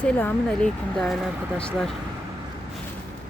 Selamün Aleyküm değerli arkadaşlar.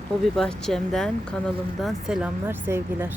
Hobi bahçemden, kanalımdan selamlar, sevgiler.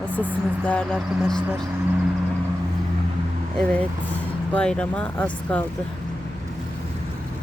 Nasılsınız değerli arkadaşlar? Evet, bayrama az kaldı.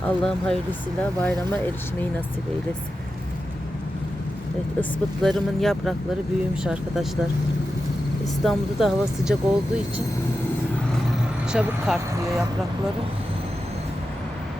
Allah'ım hayırlısıyla bayrama erişmeyi nasip eylesin. Evet, ıspıtlarımın yaprakları büyümüş arkadaşlar. İstanbul'da da hava sıcak olduğu için çabuk kartlıyor yaprakları.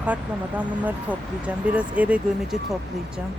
Kartlamadan bunları toplayacağım. Biraz eve gömeci toplayacağım.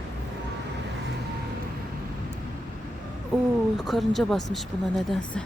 Oo, karınca basmış buna nedense.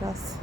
Biraz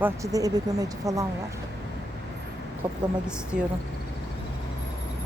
bahçede ebe gömeci falan var. Toplamak istiyorum.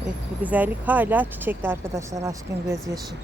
Evet bu güzellik hala çiçekli arkadaşlar aşkın gözyaşı.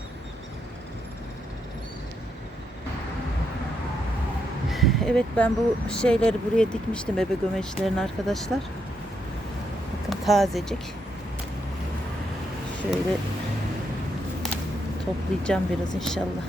Evet ben bu şeyleri buraya dikmiştim ebe gömeçlerini arkadaşlar. Bakın tazecik. Şöyle toplayacağım biraz inşallah.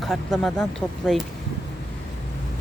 Kartlamadan toplayayım.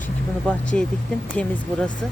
Çünkü bunu bahçeye diktim. Temiz burası.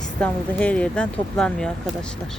İstanbul'da her yerden toplanmıyor arkadaşlar.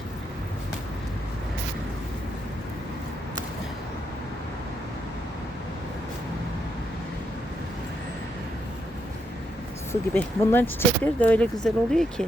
Su gibi. Bunların çiçekleri de öyle güzel oluyor ki.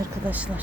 Arkadaşlar.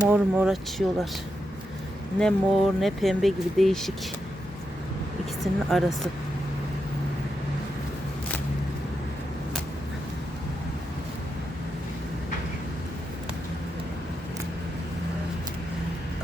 Mor mor açıyorlar. Ne mor ne pembe gibi değişik. İkisinin arası.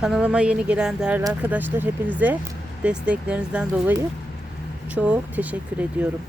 Kanalıma yeni gelen değerli arkadaşlar hepinize desteklerinizden dolayı çok teşekkür ediyorum.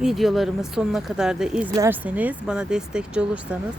Videolarımı sonuna kadar da izlerseniz, bana destekçi olursanız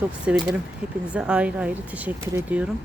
çok sevinirim. Hepinize ayrı ayrı teşekkür ediyorum.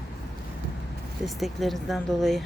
Desteklerinizden dolayı.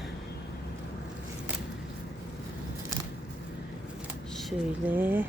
Şöyle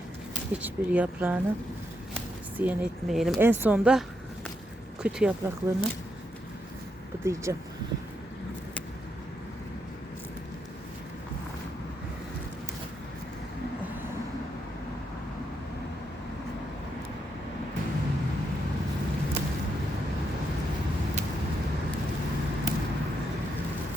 hiçbir yaprağını ziyan etmeyelim. En sonda kötü yapraklarını budayacağım.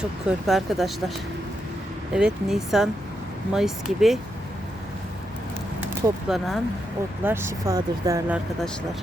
Çok körpe arkadaşlar. Evet Nisan, Mayıs gibi toplanan otlar şifadır derler arkadaşlar.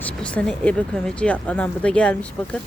Hiç bu sene ebe kömeci yapmadan bu da gelmiş bakın.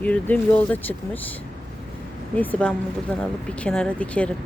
Yürüdüğüm yolda çıkmış. Neyse ben bunu buradan alıp bir kenara dikerim.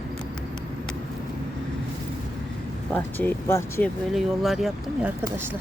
Bahçe, bahçeye böyle yollar yaptım ya arkadaşlar.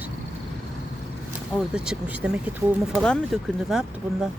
Orada çıkmış. Demek ki tohumu falan mı dökündü? Ne yaptı bundan?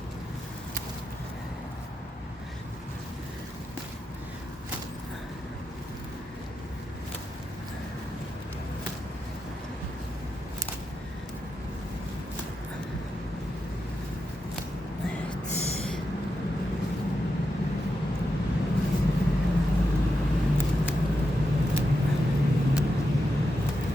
Evet.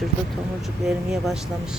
Şurada tomurcuk erimeye başlamış.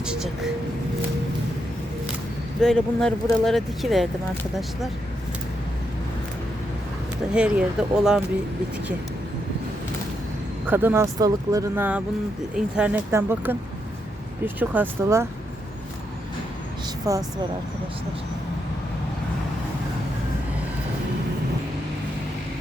Açacak. Böyle bunları buralara dikiverdim arkadaşlar. Bu her yerde olan bir bitki. Kadın hastalıklarına, bunun internetten bakın. Birçok hastalığa şifası var arkadaşlar.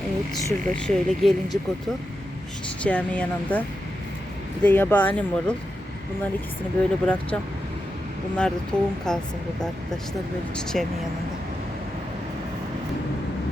Evet şurada şöyle gelincik otu. Şu çiçeğimin yanında. Bir de yabani marul. Bunların ikisini böyle bırakacağım. Bunlar da tohum kalsın burada arkadaşlar böyle çiçeğimin yanında.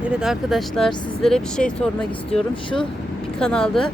Evet arkadaşlar sizlere bir şey sormak istiyorum. Şu bir kanalda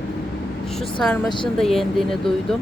şu sarmaşın da yendiğini duydum.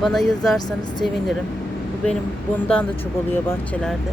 Bana yazarsanız sevinirim. Bu benim bundan da çok oluyor bahçelerde.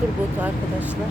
Turbotu arkadaşlar.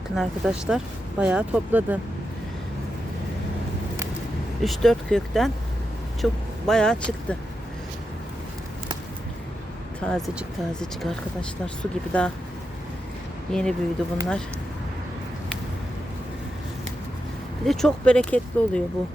Bakın arkadaşlar bayağı topladım. 3-4 kökten çok bayağı çıktı. Tazecik tazecik arkadaşlar. Su gibi daha yeni büyüdü bunlar. Bir de çok bereketli oluyor bu.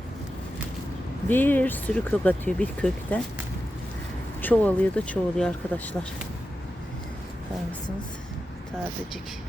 Bir sürü kök atıyor bir kökten. Çoğalıyor da çoğalıyor arkadaşlar. Bakar mısınız? Tazecik.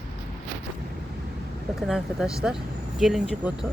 Bakın arkadaşlar. Gelincik otu.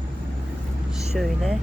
Şöyle.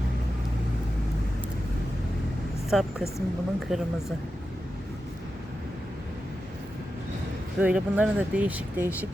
Sap kısmı bunun kırmızı. Böyle bunların da değişik değişik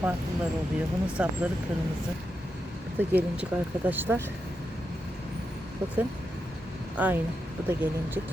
farklılar oluyor. Bunun sapları kırmızı. Bu da gelincik arkadaşlar. Bakın. Aynı. Bu da gelincik.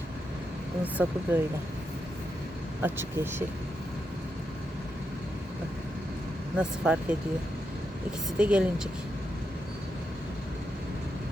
Bunun sapı böyle. Açık yeşil. Bak. Nasıl fark ediyor? İkisi de gelincik.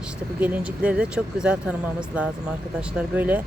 İşte bu gelincikleri de çok güzel tanımamız lazım arkadaşlar. Böyle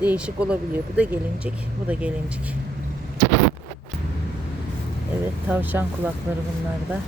değişik olabiliyor. Bu da gelincik, bu da gelincik. Evet, tavşan kulakları bunlar da.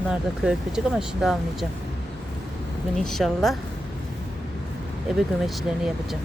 Bunlar da körpecik ama şimdi almayacağım. Bugün inşallah ebe gömeçlerini yapacağım.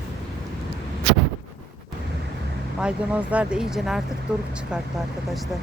Maydanozlar da iyice artık doruk çıkarttı arkadaşlar.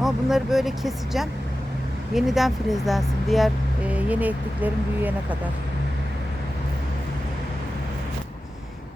Ama bunları böyle keseceğim. Yeniden filizlensin. Diğer e, yeni ektiklerim büyüyene kadar.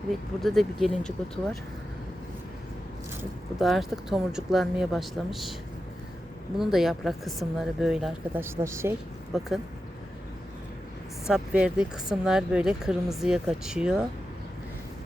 Evet burada da bir gelincik otu var. Bu da artık tomurcuklanmaya başlamış. Bunun da yaprak kısımları böyle arkadaşlar şey. Bakın. Sap verdiği kısımlar böyle kırmızıya kaçıyor.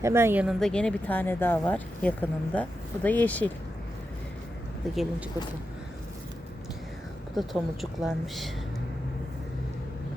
Hemen yanında gene bir tane daha var yakınında. Bu da yeşil. Bu da gelincik otu. Bu da tomurcuklanmış.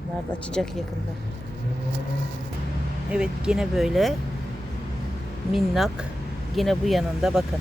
Bunlar da açacak yakında. Evet yine böyle minnak. Yine bu yanında bakın.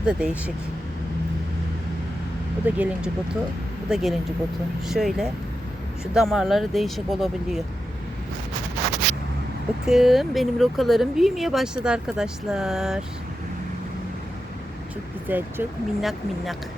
Bu da değişik. Bu da gelincik otu. Bu da gelincik otu. Şöyle şu damarları değişik olabiliyor. Bakın benim rokalarım büyümeye başladı arkadaşlar. Çok güzel, çok minnak minnak.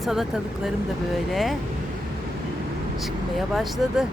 Salatalıklarım da böyle çıkmaya başladı.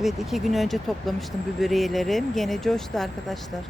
Evet iki gün önce toplamıştım biberiyelerimi. Gene coştu arkadaşlar.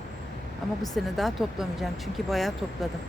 Ama bu sene daha toplamayacağım. Çünkü bayağı topladım.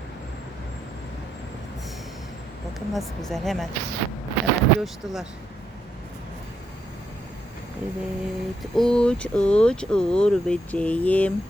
Bakın nasıl güzel hemen. Hemen coştular. Evet. Uç uç uğur böceğim.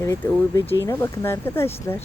Evet uğur böceğine bakın arkadaşlar.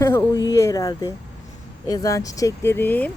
Uyuyor herhalde. Ezan çiçeklerim.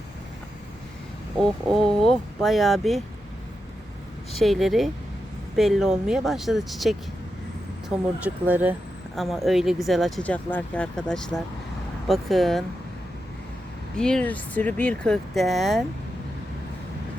Oh oh bayağı bir şeyleri belli olmaya başladı çiçek tomurcukları ama öyle güzel açacaklar ki arkadaşlar. Bakın bir sürü bir kökten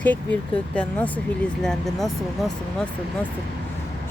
tek bir kökten nasıl filizlendi nasıl nasıl nasıl nasıl?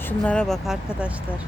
Şunlara bak arkadaşlar.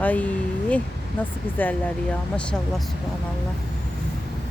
Ay nasıl güzeller ya maşallah subhanallah.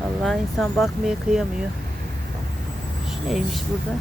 Allah insan bakmaya kıyamıyor. Şu neymiş burada?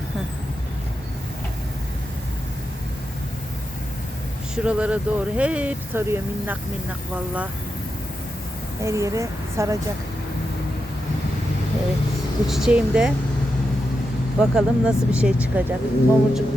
Şuralara doğru hep sarıyor minnak minnak valla her yere saracak bu çiçeğim de Bakalım nasıl bir şey çıkacak. Tomurcuk.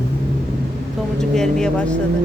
Tomurcuk vermeye başladı.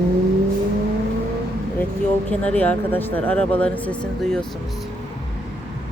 Evet yol kenarı ya arkadaşlar. Arabaların sesini duyuyorsunuz.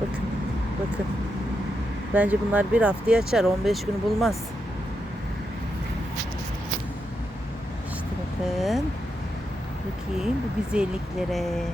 Bakın. Bakın. Bence bunlar bir haftayı açar. 15 günü bulmaz. İşte bakın. Bakayım bu güzelliklere.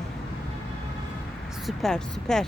Süper süper.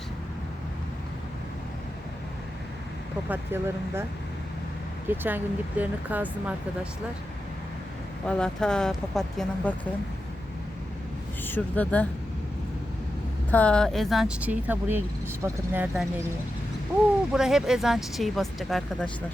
Papatyalarımda. Geçen gün diplerini kazdım arkadaşlar. Valla ta papatyanın bakın. Şurada da ta ezan çiçeği ta buraya gitmiş. Bakın nereden nereye. Oo, bura hep ezan çiçeği basacak arkadaşlar.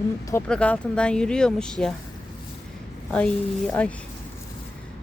Bunun toprak altından yürüyormuş ya. Ay ay.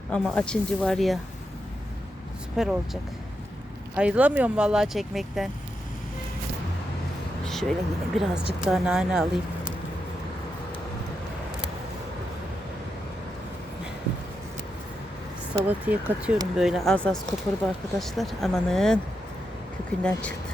Ama açıncı var ya. Süper olacak. Ayrılamıyorum vallahi çekmekten. Şöyle yine birazcık daha nane alayım. Salataya katıyorum böyle az az koparıp arkadaşlar. Amanın kökünden çıktı.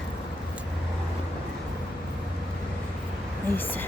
Neyse.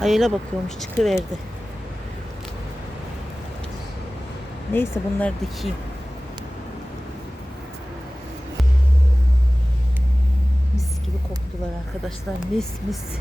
Hayale bakıyormuş çıkıverdi. Neyse bunları dikeyim. Arkadaşlar. Mis mis.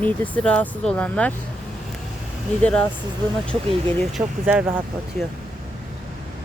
Midesi rahatsız olanlar mide rahatsızlığına çok iyi geliyor. Çok güzel rahatlatıyor.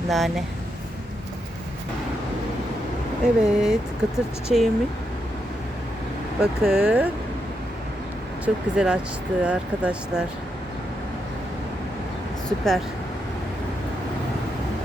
Nane. Evet, kıtır çiçeğimi bakın çok güzel açtı arkadaşlar. Süper.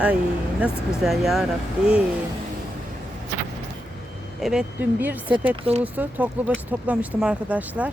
Ay nasıl güzel ya Rabbim. Evet dün bir sepet dolusu toklu başı toplamıştım arkadaşlar.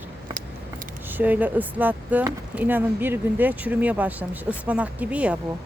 Şöyle ıslattım. İnanın bir günde çürümeye başlamış. Ispanak gibi ya bu.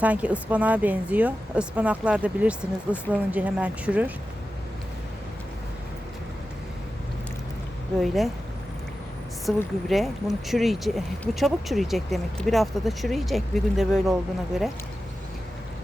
Sanki ıspanağa benziyor. Ispanaklar da bilirsiniz ıslanınca hemen çürür. Böyle sıvı gübre. Bunu çürüyecek. Bu çabuk çürüyecek demek ki. Bir haftada çürüyecek. Bir günde böyle olduğuna göre.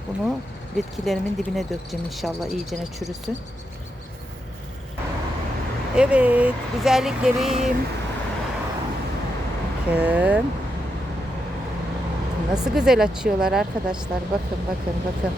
Bunu bitkilerimin dibine dökeceğim inşallah iyicene çürüsün. Evet, güzelliklerim. Bakın. Nasıl güzel açıyorlar arkadaşlar. Bakın, bakın, bakın.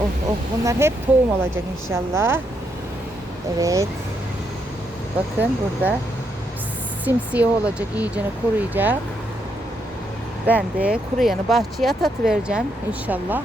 Oh, oh, bunlar hep tohum olacak inşallah. Evet. Bakın burada simsiyah olacak, iyicene kuruyacak. Ben de kuruyanı bahçeye at at vereceğim inşallah.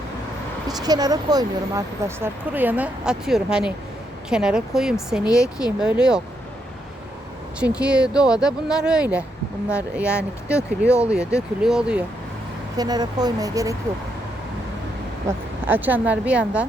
Hiç kenara koymuyorum arkadaşlar. Kuruyanı atıyorum. Hani kenara koyayım, seneye ekeyim öyle yok. Çünkü doğada bunlar öyle. Bunlar yani dökülüyor oluyor, dökülüyor oluyor. Kenara koymaya gerek yok. Bak açanlar bir yandan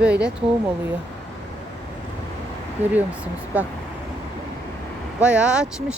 böyle tohum oluyor. Görüyor musunuz? Bak. Bayağı açmış.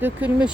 Dökülmüş.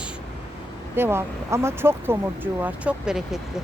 Devam. Ama çok tomurcuğu var. Çok bereketli.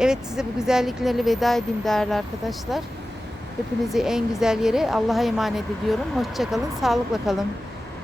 Evet size bu güzelliklerle veda edeyim değerli arkadaşlar. Hepinizi en güzel yere Allah'a emanet ediyorum. Hoşçakalın. Sağlıkla kalın.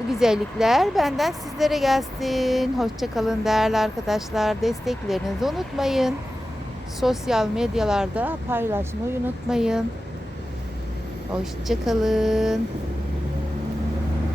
Bu güzellikler benden sizlere gelsin. Hoşçakalın değerli arkadaşlar. Desteklerinizi unutmayın. Sosyal medyalarda paylaşmayı unutmayın. Hoşçakalın.